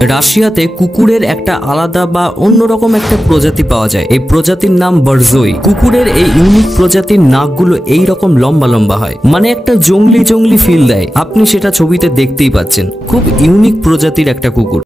রাশিয়াতে কুকুরের একটা আলাদা বা অন্যরকম একটা প্রজাতি পাওয়া যায়। এই প্রজাতির নাম বারজোই। কুকুরের এই ইউনিক প্রজাতির নাকগুলো এই রকম লম্বা লম্বা হয়। মানে একটা জঙ্গলি জঙ্গলি ফিল দেয়। আপনি সেটা ছবিতে দেখতেই পাচ্ছেন। খুব ইউনিক প্রজাতির একটা কুকুর।